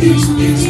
peace, peace.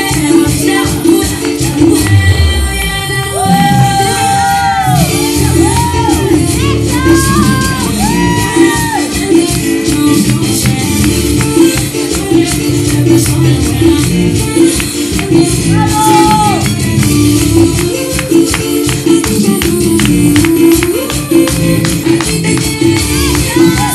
Thank